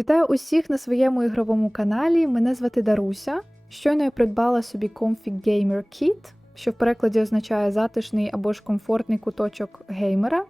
Вітаю усіх на своєму ігровому каналі. Мене звати Даруся. Щойно я придбала собі Comfy Gamer Kit, що в перекладі означає затишний або ж комфортний куточок геймера.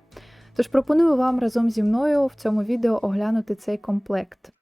Тож пропоную вам разом зі мною в цьому відео оглянути цей комплект.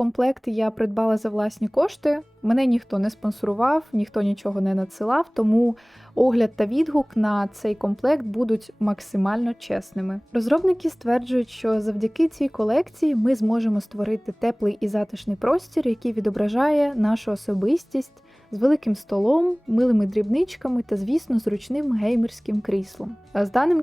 Комплект я придбала за власні кошти. Мене ніхто не спонсорував, ніхто нічого не надсилав, тому огляд та відгук на цей комплект будуть максимально чесними. Розробники стверджують, що завдяки цій колекції ми зможемо створити теплий і затишний простір, який відображає нашу особистість з великим столом, милими дрібничками та, звісно, зручним геймерським кріслом. З даним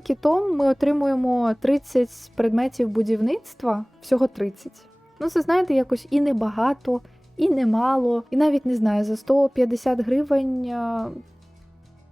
кітом ми отримуємо 30 предметів будівництва, всього 30. Ну, це знаєте, якось і небагато, і немало, і навіть не знаю, за 150 гривень а,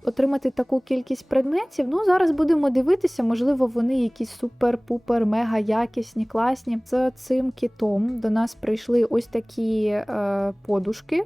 отримати таку кількість предметів. Ну, зараз будемо дивитися, можливо, вони якісь супер-пупер, мега якісні, класні. З цим кітом до нас прийшли ось такі е, подушки,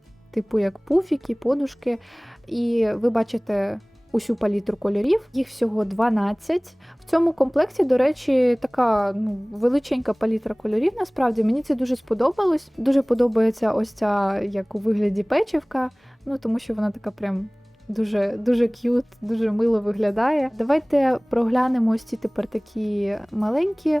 типу як пуфіки, подушки. І ви бачите. Усю палітру кольорів, їх всього 12. В цьому комплекті, до речі, така ну, величенька палітра кольорів. Насправді мені це дуже сподобалось. Дуже подобається ось ця, як у вигляді печивка, ну тому що вона така прям. Дуже дуже к'ют, дуже мило виглядає. Давайте проглянемо ось ці тепер такі маленькі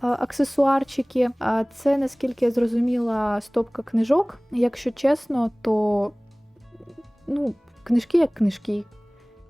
а, аксесуарчики. Це, наскільки я зрозуміла, стопка книжок. Якщо чесно, то ну, книжки як книжки.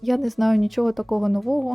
Я не знаю нічого такого нового.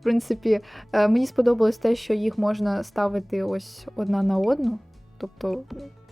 В принципі, е, мені сподобалось те, що їх можна ставити ось одна на одну. Тобто,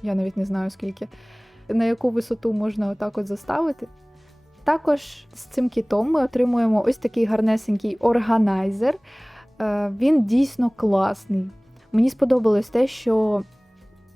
я навіть не знаю скільки, на яку висоту можна отак от заставити. Також з цим кітом ми отримуємо ось такий гарнесенький органайзер. Е, Він дійсно класний. Мені сподобалось те, що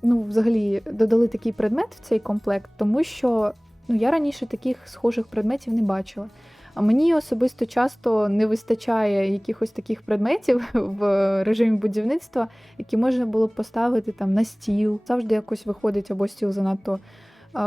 ну, взагалі додали такий предмет в цей комплект, тому що ну, я раніше таких схожих предметів не бачила. А мені особисто часто не вистачає якихось таких предметів в режимі будівництва, які можна було б поставити там на стіл. Завжди якось виходить або стіл занадто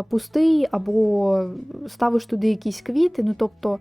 пустий, або ставиш туди якісь квіти. Ну тобто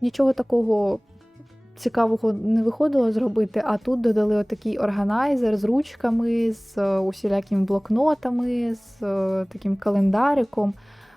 нічого такого цікавого не виходило зробити. А тут додали отакий органайзер з ручками, з е, усілякими блокнотами, з е, таким календариком.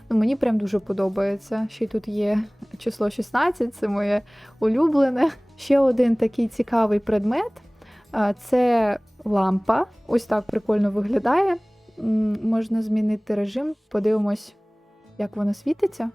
Ну, мені прям дуже подобається. Ще тут є число 16, це моє улюблене. Ще один такий цікавий предмет це лампа. Ось так прикольно виглядає. Можна змінити режим, подивимось, як вона світиться.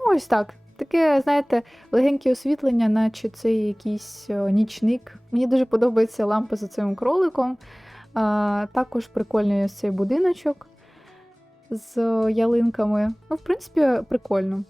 Ну, Ось так. Таке, знаєте, легеньке освітлення, наче це якийсь нічник. Мені дуже подобається лампа за цим кроликом. А, також прикольний ось цей будиночок з ялинками. Ну, в принципі, прикольно.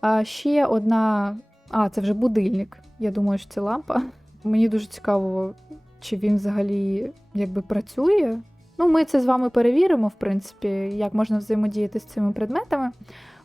А ще одна. А, це вже будильник. Я думаю, що це лампа. Мені дуже цікаво, чи він взагалі якби працює. Ну, ми це з вами перевіримо, в принципі, як можна взаємодіяти з цими предметами.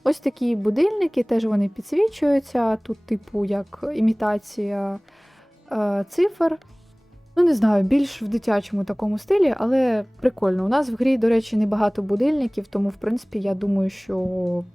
Ось такі будильники, теж вони підсвічуються. Тут, типу, як імітація е, цифр. Ну, не знаю, більш в дитячому такому стилі, але прикольно. У нас в грі, до речі, небагато будильників, тому в принципі я думаю, що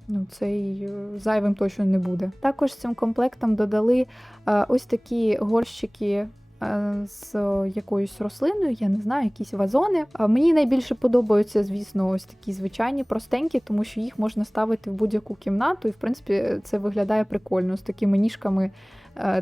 ну, цей е, зайвим точно не буде. Також цим комплектом додали е, ось такі горщики. е, З якоюсь рослиною, я не знаю, якісь вазони. Мені найбільше подобаються, звісно, ось такі звичайні, простенькі, тому що їх можна ставити в будь-яку кімнату, і в принципі це виглядає прикольно з такими ніжками.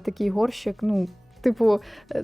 Такий горщик, ну Типу,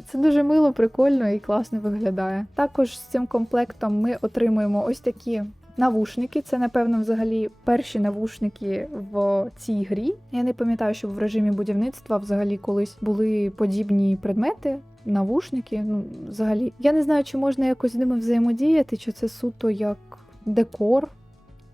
це дуже мило, прикольно і класно виглядає. Також з цим комплектом ми отримуємо ось такі навушники. Це, напевно, взагалі перші навушники в цій грі. Я не пам'ятаю, щоб в режимі будівництва взагалі колись були подібні предмети. Навушники, ну взагалі. Я не знаю, чи можна якось з ними взаємодіяти, чи це суто як декор.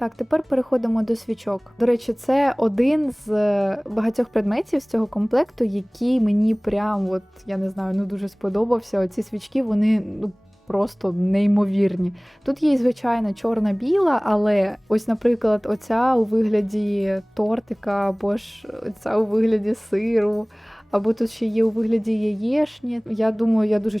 Так, тепер переходимо до свічок. До речі, це один з е, багатьох предметів з цього комплекту, який мені прям, от я не знаю, ну дуже сподобався. Оці свічки, вони ну. Просто неймовірні. Тут є, звичайно, чорна-біла, але ось, наприклад, оця у вигляді тортика, або ж ця у вигляді сиру, або тут ще є у вигляді яєшні. Я думаю, я дуже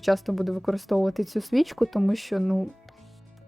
часто буду використовувати цю свічку, тому що, ну,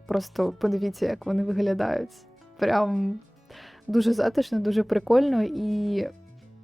просто подивіться, як вони виглядають прям дуже затишно, дуже прикольно і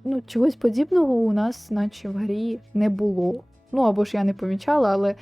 ну, чогось подібного у нас, наче в грі, не було. Ну або ж я не помічала, але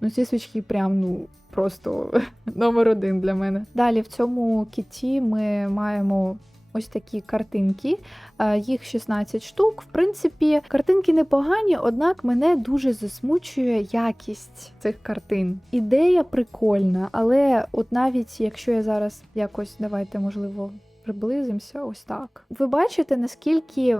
ну, ці свічки прям ну. Просто номер один для мене. Далі в цьому кіті ми маємо ось такі картинки. Е, Їх 16 штук. В принципі, картинки непогані, однак мене дуже засмучує якість цих картин. Ідея прикольна, але от навіть якщо я зараз якось давайте, можливо. Приблизимося ось так. Ви бачите, наскільки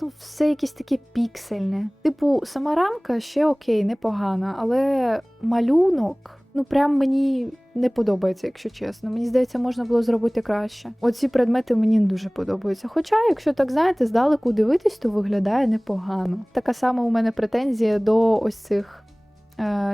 ну, все якесь таке піксельне. Типу, сама рамка ще окей, непогана, але малюнок. Ну, прям мені не подобається, якщо чесно. Мені здається, можна було зробити краще. Оці предмети мені не дуже подобаються. Хоча, якщо так знаєте, здалеку дивитись, то виглядає непогано. Така сама у мене претензія до ось цих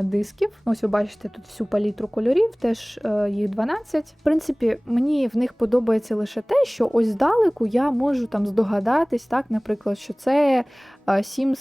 дисків. Ось ви бачите тут всю палітру кольорів, теж е, їх 12. В принципі, мені в них подобається лише те, що ось здалеку я можу там здогадатись, так, наприклад, що це е, Sims,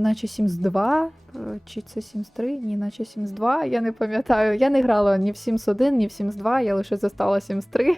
наче Sims 2, е, чи це Sims 3, ні, наче Sims 2, я не пам'ятаю. Я не грала ні в Sims 1, ні в Sims 2, я лише застала Sims 3 е,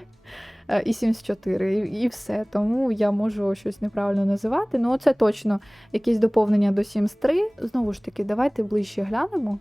і Sims 4, і, і все. Тому я можу щось неправильно називати. Ну, це точно якісь доповнення до Sims 3. Знову ж таки, давайте ближче глянемо.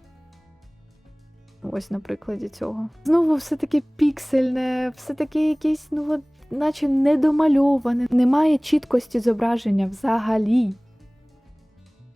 Ось на прикладі цього. Знову все таке піксельне, все таке якесь, ну от, наче недомальоване. Немає чіткості зображення взагалі.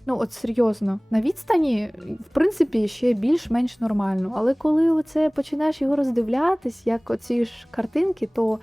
Ну, от серйозно, на відстані, в принципі, ще більш-менш нормально. Але коли оце починаєш його роздивлятись, як оці ж картинки, то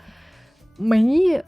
мені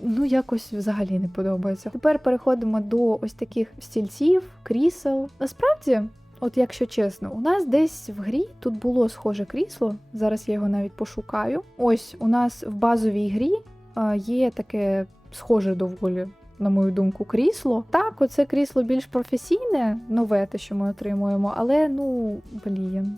ну якось взагалі не подобається. Тепер переходимо до ось таких стільців, крісел. Насправді, от якщо чесно, у нас десь в грі тут було схоже крісло. Зараз я його навіть пошукаю. Ось у нас в базовій грі е, є таке схоже доволі. На мою думку, крісло. Так, оце крісло більш професійне, нове те, що ми отримуємо, але ну, блін.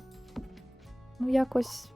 Ну, якось.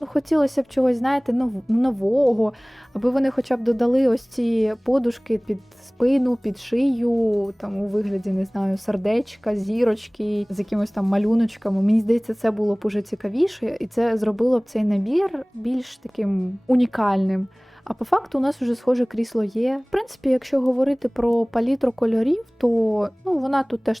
Ну, хотілося б чогось, знаєте, нов- нового, аби вони хоча б додали ось ці подушки під спину, під шию, там у вигляді, не знаю, сердечка, зірочки з якимось там малюночками. Мені здається, це було б уже цікавіше, і це зробило б цей набір більш таким унікальним. А по факту у нас вже схоже крісло є. В принципі, якщо говорити про палітру кольорів, то ну вона тут теж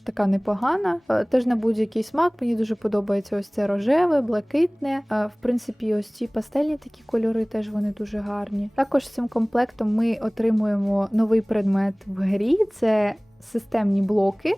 така непогана. Е, Теж на будь-який смак. Мені дуже подобається ось це рожеве, блакитне. Е, В принципі, ось ці пастельні такі кольори теж вони дуже гарні. Також з цим комплектом ми отримуємо новий предмет в грі. Це системні блоки.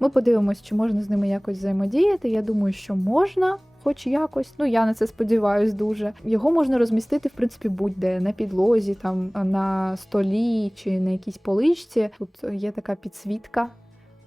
Ми подивимось, чи можна з ними якось взаємодіяти. Я думаю, що можна. Хоч якось, ну я на це сподіваюсь дуже. Його можна розмістити, в принципі, будь-де на підлозі, там на столі чи на якійсь поличці. Тут є така підсвітка.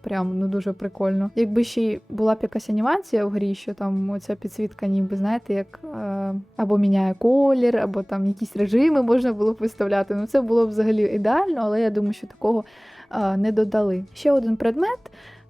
Прям ну дуже прикольно. Якби ще була б якась анімація в грі, що там оця підсвітка, ніби знаєте, як е, або міняє колір, або там якісь режими можна було б виставляти. Ну це було б взагалі ідеально, але я думаю, що такого е, не додали. Ще один предмет.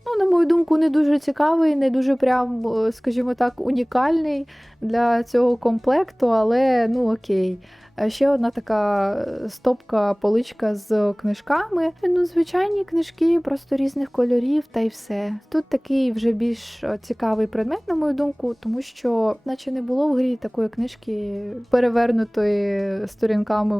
Ну, на мою думку, не дуже цікавий, не дуже прям, е, скажімо так, унікальний для цього комплекту, але ну окей. А Ще одна така е, стопка, поличка з книжками. Ну, звичайні книжки, просто різних кольорів, та й все. Тут такий вже більш е, цікавий предмет, на мою думку, тому що, наче не було в грі такої книжки перевернутої сторінками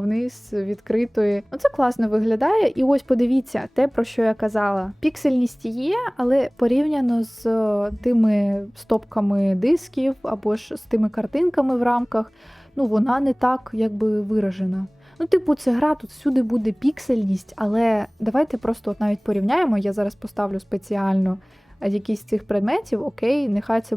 вниз, відкритої. Ну, це класно виглядає. І ось подивіться, те, про що я казала. Піксельність є, але порівняно з е, тими стопками дисків або ж з тими картинками в рамках ну вона не так якби виражена. Ну, типу, це гра, тут всюди буде піксельність, але давайте просто от навіть порівняємо. Я зараз поставлю спеціально е, якийсь з цих предметів, окей, нехай це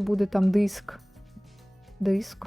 буде там диск. Диск.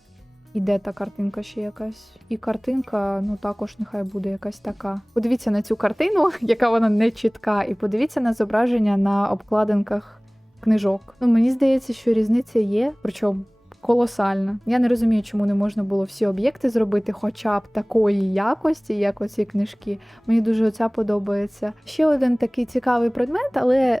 І де та картинка ще якась? І картинка, ну також нехай буде якась така. Подивіться на цю картину, яка вона не чітка, і подивіться на зображення на обкладинках книжок. Ну, мені здається, що різниця є, причому колосальна. Я не розумію, чому не можна було всі об'єкти зробити, хоча б такої якості, як оці книжки. Мені дуже оця подобається. Ще один такий цікавий предмет, але.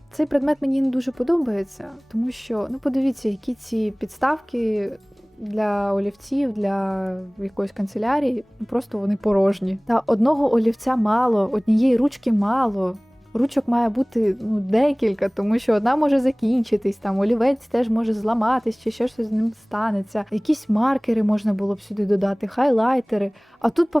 Цей предмет мені не дуже подобається, тому що ну подивіться, які ці підставки для олівців, для якоїсь канцелярії, ну просто вони порожні. Та одного олівця мало, однієї ручки мало. Ручок має бути ну, декілька, тому що одна може закінчитись, там олівець теж може зламатись, чи ще щось з ним станеться. Якісь маркери можна було б сюди додати, хайлайтери. А тут по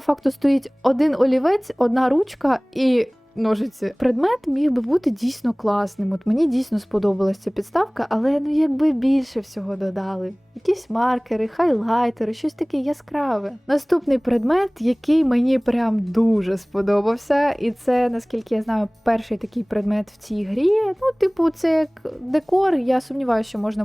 факту стоїть один олівець, одна ручка і ножиці. Предмет міг би бути дійсно класним. От мені дійсно сподобалась ця підставка, але ну якби більше всього додали. Якісь маркери, хайлайтери, щось таке яскраве. Наступний предмет, який мені прям дуже сподобався, і це, наскільки я знаю, перший такий предмет в цій грі. Ну, типу, це як декор. Я сумніваюся, що можна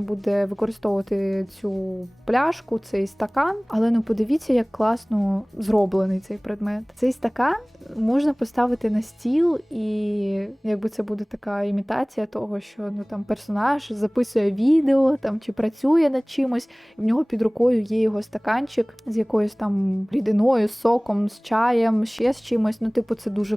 буде використовувати цю пляшку, цей стакан. Але ну подивіться, як класно зроблений цей предмет. Цей стакан можна поставити на стіл, і якби це буде така імітація того, що ну там персонаж записує відео там чи працює над чимось, і в нього під рукою є його стаканчик з якоюсь там рідиною, соком, з чаєм, ще з чимось. Ну, типу, це дуже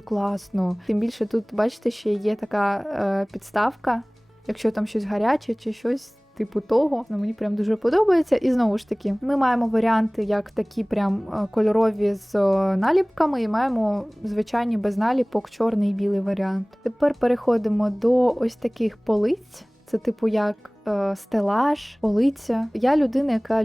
класно. Тим більше тут, бачите, ще є така е, підставка, якщо там щось гаряче чи щось. Типу того, ну мені прям дуже подобається. І знову ж таки, ми маємо варіанти, як такі прям е, кольорові з е, наліпками, і маємо звичайні без наліпок, чорний і білий варіант. Тепер переходимо до ось таких полиць. Це типу як е, стелаж, полиця. Я людина, яка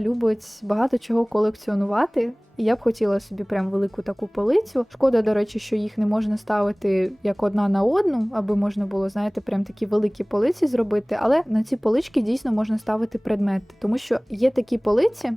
любить багато чого колекціонувати. І я б хотіла собі прям велику таку полицю. Шкода, до речі, що їх не можна ставити як одна на одну, аби можна було, знаєте, прям такі великі полиці зробити. Але на ці полички дійсно можна ставити предмети, тому що є такі полиці,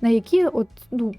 на які, от, ну.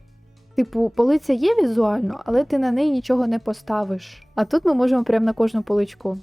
Типу, полиця є візуально, але ти на неї нічого не поставиш. А тут ми можемо прямо на кожну поличку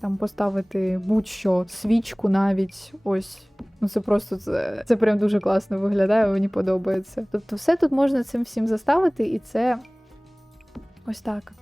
там поставити будь-що, свічку навіть. Ось. Ну це просто це, це прям дуже класно виглядає, мені подобається. Тобто, все тут можна цим всім заставити, і це ось так.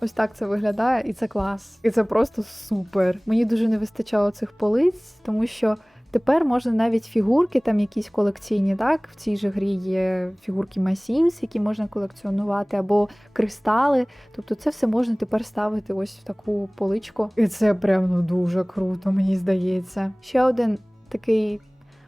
Ось так це виглядає, і це клас. І це просто супер. Мені дуже не вистачало цих полиць, тому що. Тепер можна навіть фігурки, там якісь колекційні, так? В цій же грі є фігурки Масімс, які можна колекціонувати, або кристали. Тобто це все можна тепер ставити ось в таку поличку. І це прям ну дуже круто, мені здається. Ще один такий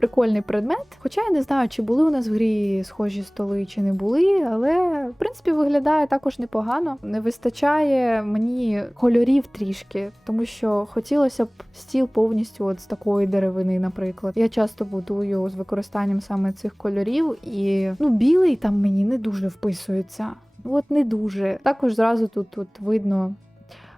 прикольний предмет. Хоча я не знаю, чи були у нас в грі схожі столи, чи не були, але в принципі виглядає також непогано. Не вистачає мені кольорів трішки, тому що хотілося б стіл повністю от з такої деревини, наприклад. Я часто будую з використанням саме цих кольорів, і ну білий там мені не дуже вписується. От не дуже. Також зразу тут, тут видно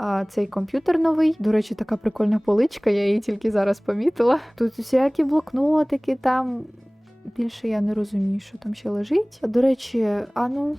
а, цей комп'ютер новий. До речі, така прикольна поличка, я її тільки зараз помітила. Тут всякі блокнотики, там більше я не розумію, що там ще лежить. До речі, а ну.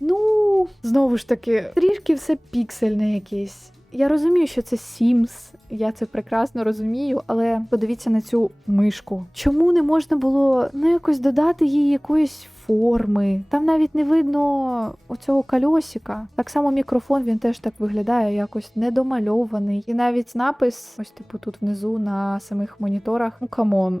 Ну, знову ж таки, трішки все піксельне якесь. Я розумію, що це Sims, я це прекрасно розумію, але подивіться на цю мишку. Чому не можна було ну якось додати їй якоїсь форми? Там навіть не видно оцього кольосика. Так само мікрофон він теж так виглядає, якось недомальований. І навіть напис, ось типу тут внизу на самих моніторах. Ну камон,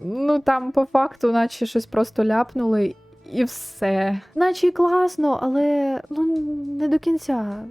ну там по факту, наче щось просто ляпнули. І все. Наче й класно, але ну не до кінця.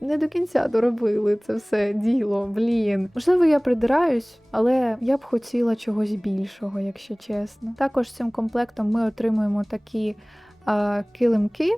Не до кінця доробили це все діло, блін. Можливо, я придираюсь, але я б хотіла чогось більшого, якщо чесно. Також цим комплектом ми отримуємо такі а, килимки,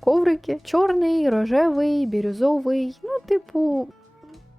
коврики: чорний, рожевий, бірюзовий. Ну, типу.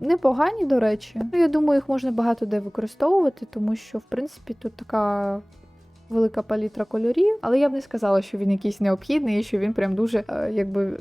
Непогані, до речі. Ну, я думаю, їх можна багато де використовувати, тому що, в принципі, тут така велика палітра кольорів, але я б не сказала, що він якийсь необхідний і що він прям дуже е, якби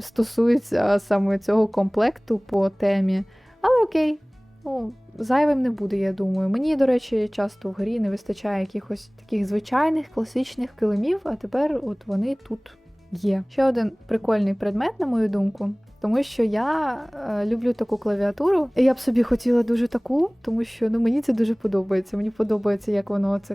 стосується саме цього комплекту по темі. Але окей, ну, зайвим не буде, я думаю. Мені, до речі, часто в грі не вистачає якихось таких звичайних класичних килимів, а тепер от вони тут є. Ще один прикольний предмет, на мою думку. Тому що я е, люблю таку клавіатуру. І я б собі хотіла дуже таку, тому що ну мені це дуже подобається. Мені подобається, як воно це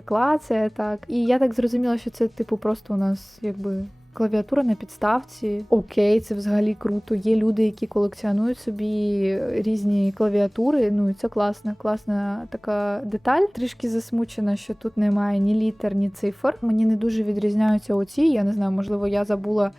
клацає, так. І я так зрозуміла, що це, типу, просто у нас якби. Клавіатура на підставці. Окей, це взагалі круто. Є люди, які колекціонують собі різні клавіатури. Ну і це класна, класна така деталь. Трішки засмучена, що тут немає ні літер, ні цифр. Мені не дуже відрізняються оці. Я не знаю, можливо, я забула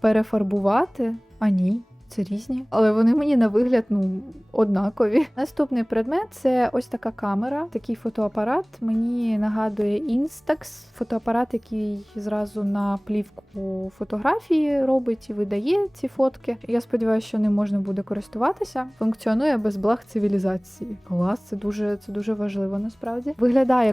перефарбувати. А ні. Це різні, але вони мені на вигляд ну однакові. Наступний предмет це ось така камера, такий фотоапарат. Мені нагадує Instax, фотоапарат, який зразу на плівку фотографії робить і видає ці фотки. Я сподіваюся, що ним можна буде користуватися. Функціонує без благ цивілізації. Клас, це дуже це дуже важливо насправді. Виглядає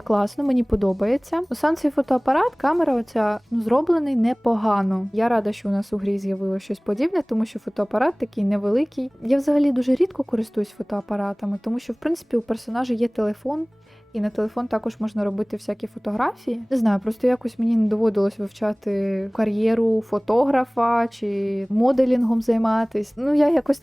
класно, мені подобається. Ну, Сам цей фотоапарат, камера, оця ну зроблений непогано. Я рада, що у нас у грі з'явилося щось подібне, тому що фотоапарат фотоапарат такий невеликий. Я взагалі дуже рідко користуюсь фотоапаратами, тому що в принципі у персонажа є телефон. І на телефон також можна робити всякі фотографії. Не знаю, просто якось мені не доводилось вивчати кар'єру фотографа чи моделінгом займатись. Ну я якось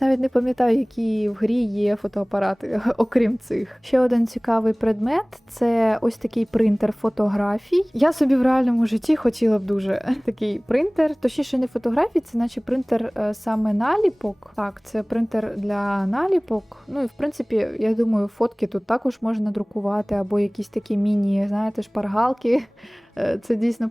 навіть не пам'ятаю, які в грі є фотоапарати, окрім цих. Ще один цікавий предмет це ось такий принтер фотографій. Я собі в реальному житті хотіла б дуже такий принтер. Точніше, не фотографій, це наче принтер е, саме наліпок. Так, це принтер для наліпок. Ну і в принципі, я думаю, фотки тут також можна друкувати, або якісь такі міні, знаєте, шпаргалки. Е, Це дійсно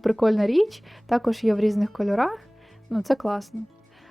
прикольна річ. Також є в різних кольорах. Ну, це класно.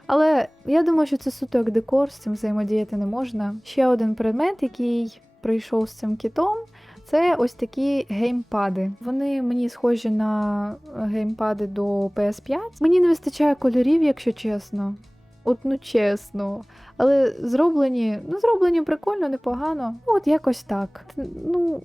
Але я думаю, що це суто як декор, з цим взаємодіяти не можна. Ще один предмет, який прийшов з цим кітом, це ось такі геймпади. Вони мені схожі на геймпади до PS5. Мені не вистачає кольорів, якщо чесно. От ну чесно. Але зроблені, ну зроблені прикольно, непогано. От якось так. Ну,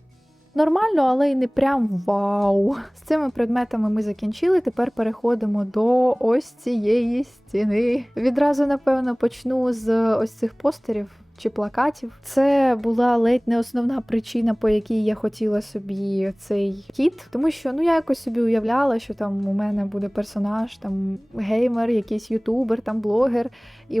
нормально, але й не прям вау. З цими предметами ми закінчили. Тепер переходимо до ось цієї стіни. Відразу, напевно, почну з ось цих постерів. Чи плакатів. Це була ледь не основна причина, по якій я хотіла собі цей кіт. Тому що ну я якось собі уявляла, що там у мене буде персонаж, там геймер, якийсь ютубер, там блогер, і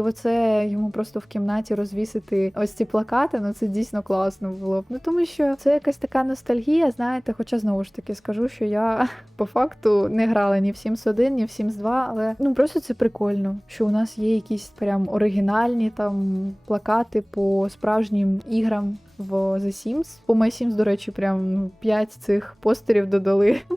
оце йому просто в кімнаті розвісити ось ці плакати. Ну це дійсно класно було. Ну тому що це якась така ностальгія, знаєте. Хоча знову ж таки скажу, що я по факту не грала ні в Sims 1, ні в Sims 2, але ну просто це прикольно, що у нас є якісь прям оригінальні там плакати по справжнім іграм в The Sims. По My Sims, до речі, прям ну, 5 цих постерів додали. Ну,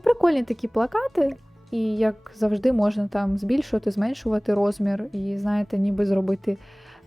прикольні такі плакати. І як завжди можна там збільшувати, зменшувати розмір, і знаєте, ніби зробити,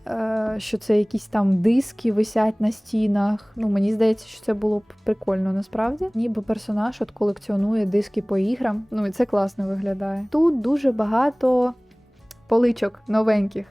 е, що це якісь там диски висять на стінах. Ну, мені здається, що це було б прикольно насправді. Ніби персонаж от колекціонує диски по іграм. Ну і це класно виглядає. Тут дуже багато поличок новеньких.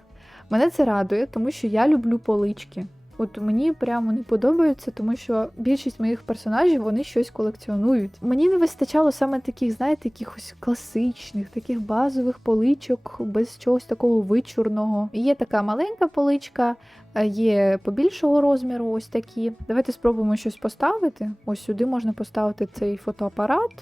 Мене це радує, тому що я люблю полички. От мені прямо не подобається, тому що більшість моїх персонажів вони щось колекціонують. Мені не вистачало саме таких, знаєте, якихось класичних, таких базових поличок, без чогось такого вичурного. Є така маленька поличка, є побільшого розміру, ось такі. Давайте спробуємо щось поставити. Ось сюди можна поставити цей фотоапарат.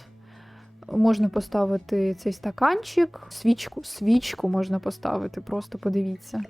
Можна поставити цей стаканчик, свічку, свічку можна поставити, просто подивіться.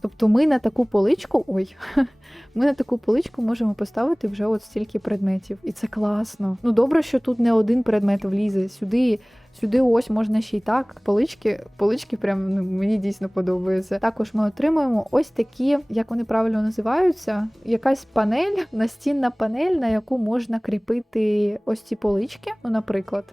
Тобто ми на таку поличку, ой, ми на таку поличку можемо поставити вже от стільки предметів. І це класно. Ну добре, що тут не один предмет влізе. Сюди, сюди ось можна ще й так. Полички, полички прям ну, мені дійсно подобаються. Також ми отримуємо ось такі, як вони правильно називаються, якась панель, настінна панель, на яку можна кріпити ось ці полички. Ну, наприклад,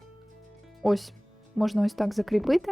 ось можна ось так закріпити.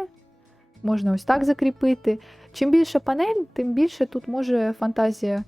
Можна ось так закріпити. Чим більше панель, тим більше тут може фантазія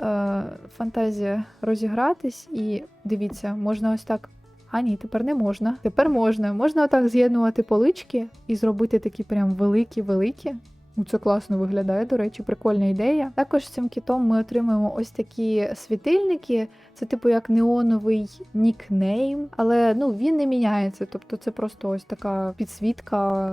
е, фантазія розігратись. І дивіться, можна ось так. А ні, тепер не можна. Тепер можна. Можна отак з'єднувати полички і зробити такі прям великі-великі. Ну, Це класно виглядає, до речі, прикольна ідея. Також з цим кітом ми отримуємо ось такі світильники. Це типу як неоновий нікнейм, але ну він не міняється. Тобто це просто ось така підсвітка,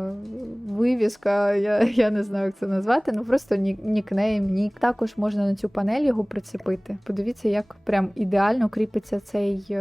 вивіска. Я я не знаю, як це назвати. Ну просто нікнейм, нік. Також можна на цю панель його прицепити. Подивіться, як прям ідеально кріпиться цей.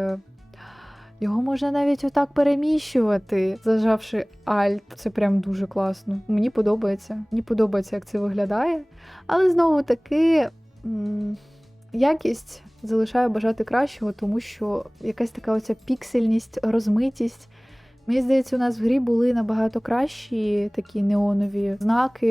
Його можна навіть отак переміщувати, зажавши Alt. Це прям дуже класно. Мені подобається. Мені подобається, як це виглядає. Але знову таки якість залишає бажати кращого, тому що якась така оця піксельність, розмитість. Мені здається, у нас в грі були набагато кращі такі неонові знаки,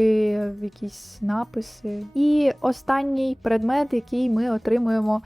якісь написи. І останній предмет, який ми отримуємо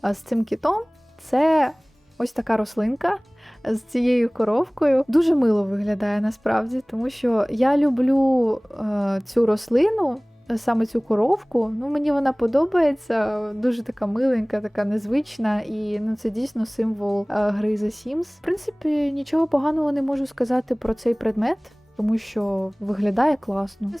з цим кітом, це ось така рослинка з цією коровкою. Дуже мило виглядає насправді, тому що я люблю е, цю рослину. Саме цю коровку, ну мені вона подобається, дуже така миленька, така незвична, і ну це дійсно символ е, гри The Sims. В принципі, нічого поганого не можу сказати про цей предмет. Тому що виглядає класно. З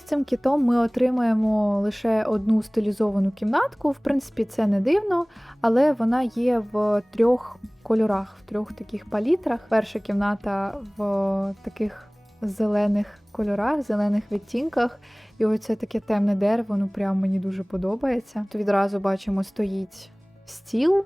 цим кітом ми отримаємо лише одну стилізовану кімнатку. В принципі, це не дивно, але вона є в трьох кольорах, в трьох таких палітрах. Перша кімната в таких зелених кольорах, зелених відтінках. І оце таке темне дерево, ну прям мені дуже подобається. То відразу бачимо, стоїть стіл.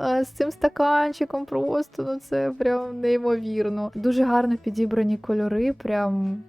Е, З цим стаканчиком просто ну це прям неймовірно. Дуже гарно підібрані кольори, прям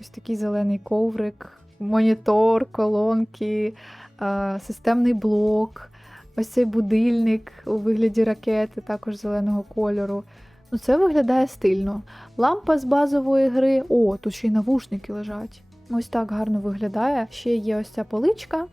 ось такий зелений коврик, монітор, колонки, е, системний блок, ось цей будильник у вигляді ракети, також зеленого кольору. Ну, це виглядає стильно. Лампа з базової гри. О, тут ще й навушники лежать. Ось так гарно виглядає. Ще є ось ця поличка.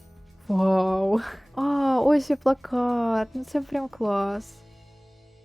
Вау! А, ось і плакат. Ну це прям клас.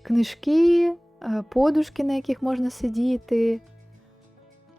Книжки, е, подушки, на яких можна сидіти,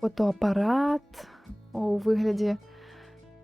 фотоапарат у вигляді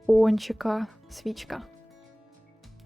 пончика, свічка.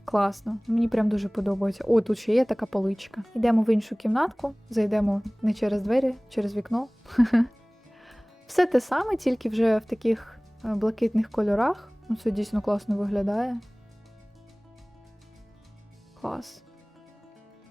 Класно, мені прям дуже подобається. О, тут ще є така поличка. Йдемо в іншу кімнатку, зайдемо не через двері, через вікно. Все те саме, тільки вже в таких е, блакитних кольорах. Ну, це дійсно класно виглядає. Клас.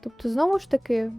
Тобто, знову ж таки,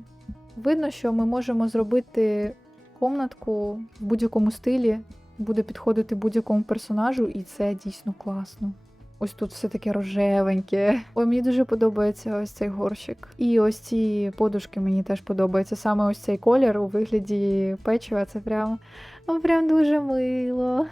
видно, що ми можемо зробити комнатку в будь-якому стилі, буде підходити будь-якому персонажу, і це дійсно класно. Ось тут все таке рожевеньке. Ой, мені дуже подобається ось цей горщик. І ось ці подушки мені теж подобаються. Саме ось цей колір у вигляді печива. Це прям, ну, прям дуже мило.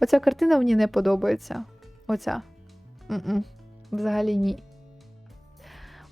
Оця картина мені не подобається. Оця. Взагалі ні.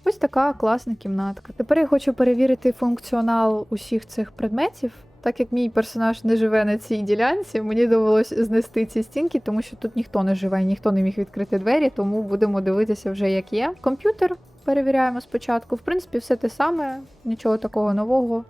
Ось така класна кімнатка. Тепер я хочу перевірити функціонал усіх цих предметів. Так як мій персонаж не живе на цій ділянці, мені довелося знести ці стінки, тому що тут ніхто не живе, ніхто не міг відкрити двері, тому будемо дивитися вже як є. Комп'ютер перевіряємо спочатку. В принципі, все те саме, нічого такого нового.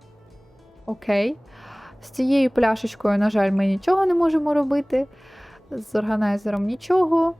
Окей. З цією пляшечкою, на жаль, ми нічого не можемо робити. З органайзером нічого.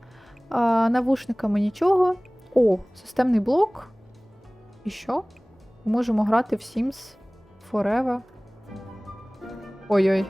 А, навушниками нічого. О, системний блок. І що? Ми можемо грати в Sims Forever. Ой-ой.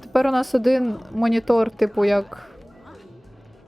Тепер у нас один монітор, типу, як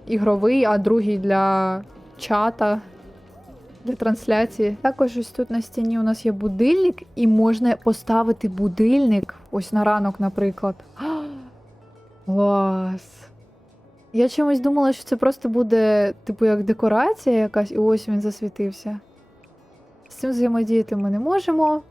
ігровий, а другий для чата, для трансляції. Також ось тут на стіні у нас є будильник, і можна поставити будильник ось на ранок, наприклад. Клас! Я чомусь думала, що це просто буде, типу, як декорація якась, і ось він засвітився. З цим взаємодіяти ми не можемо.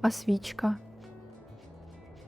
А свічка?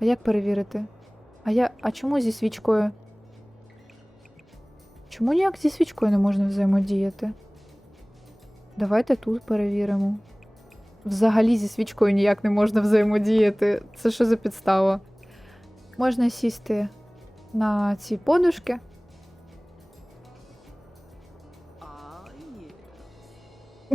А як перевірити? А я. А чому зі свічкою? Чому ніяк зі свічкою не можна взаємодіяти? Давайте тут перевіримо. Взагалі зі свічкою ніяк не можна взаємодіяти. Це що за підстава? Можна сісти на ці подушки.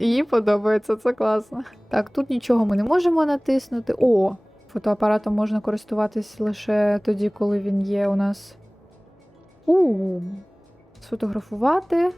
Їй подобається, це класно. Так, тут нічого ми не можемо натиснути. О, фотоапаратом можна користуватись лише тоді, коли він є у нас. У, сфотографувати.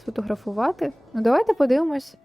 Сфотографувати. Ну, давайте подивимось.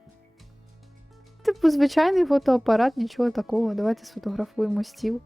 Типу, звичайний фотоапарат, нічого такого. Давайте сфотографуємо стіл.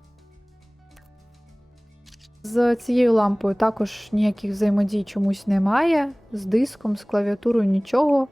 З цією лампою також ніяких взаємодій чомусь немає. З диском, з клавіатурою нічого.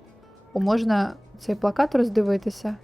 О, можна цей плакат роздивитися.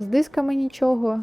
З дисками нічого.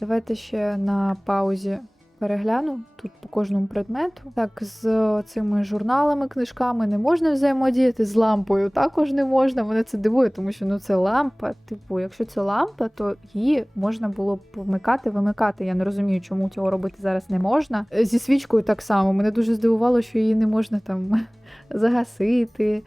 Давайте ще на паузі перегляну тут по кожному предмету. Так, з цими журналами, книжками не можна взаємодіяти, з лампою також не можна. Мене це дивує, тому що ну це лампа. Типу, якщо це лампа, то її можна було б вмикати, вимикати. Я не розумію, чому цього робити зараз не можна. Зі свічкою так само. Мене дуже здивувало, що її не можна там загасити.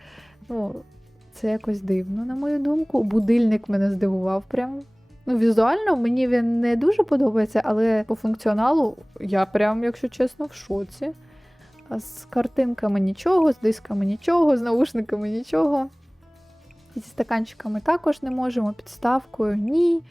Ну, це якось дивно, на мою думку. Будильник мене здивував прям. Ну, візуально мені він не дуже подобається, але по функціоналу я прям, якщо чесно, в шоці. А з картинками нічого, з дисками нічого, з наушниками нічого. Зі стаканчиками також не можемо, підставкою ні.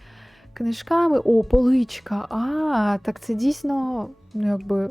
Книжками. О, поличка. А, так це дійсно, ну, якби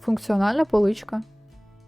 функціональна поличка.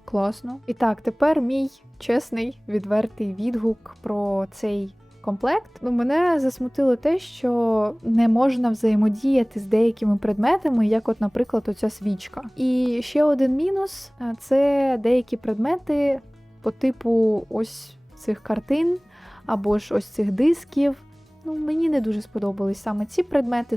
Класно. І так, тепер мій чесний, відвертий відгук про цей комплект. Ну, мене засмутило те, що не можна взаємодіяти з деякими предметами, як, от, наприклад, оця свічка. І ще один мінус це деякі предмети по типу ось цих картин, або ж ось цих дисків. ну мені не дуже сподобались саме ці предмети,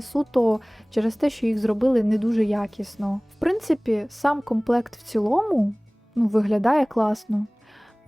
суто через те, що їх зробили не дуже якісно. В принципі, сам комплект в цілому ну, виглядає класно.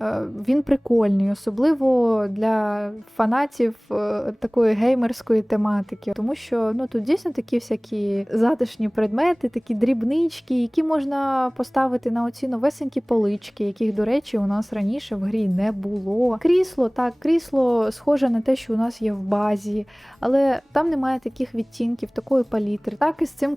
Е, Він прикольний, особливо для фанатів е, такої геймерської тематики, тому що ну тут дійсно такі всякі затишні предмети, такі дрібнички, які можна поставити на оці новесенькі полички, яких, до речі, у нас раніше в грі не було. Крісло, так, крісло схоже на те, що у нас є в базі, але там немає таких відтінків, такої палітри. Так і з цим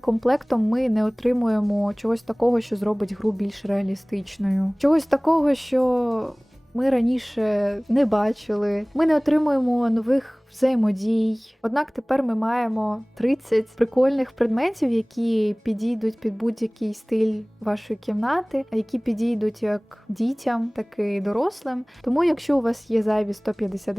комплектом ми не отримуємо чогось такого, що зробить гру більш реалістичною. Чогось такого, що ми раніше не бачили. Ми не отримуємо нових взаємодій. Однак тепер ми маємо 30 прикольних предметів, які підійдуть під будь-який стиль вашої кімнати, а які підійдуть як дітям, так і дорослим. Тому, якщо у вас є зайві 150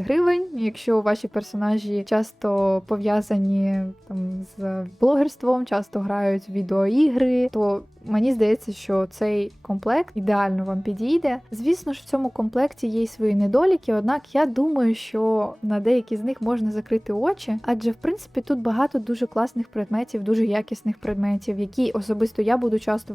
гривень, якщо ваші персонажі часто пов'язані там з блогерством, часто грають в відеоігри, то мені здається, що цей комплект ідеально вам підійде. Звісно ж, в цьому комплекті є свої недоліки, однак я думаю, що на деякі з них можна закрити очі, адже в принципі тут багато дуже класних предметів, дуже якісних предметів, які особисто я буду часто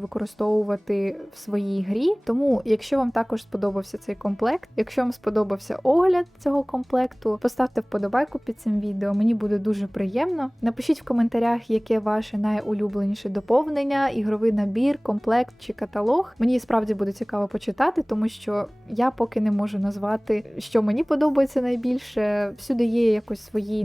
використовувати в своїй грі. Тому, якщо вам також сподобався цей комплект, якщо вам сподобався огляд цього комплекту, поставте вподобайку під цим відео. Мені буде дуже приємно. Напишіть в коментарях, яке ваше найулюбленіше доповнення, ігровий набір, комплект чи каталог. Мені справді буде цікаво почитати, тому що я поки не можу назвати, що мені подобається найбільше. Всюди є якось свої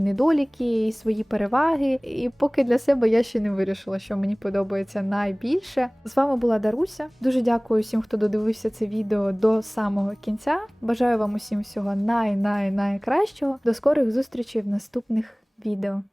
недоліки і свої переваги. І поки для себе я ще не вирішила, що мені подобається найбільше. З вами була Даруся. Дуже дякую всім, хто додивився це відео до самого кінця. Бажаю вам усім всього най-най-найкращого. До скорих зустрічей в наступних відео.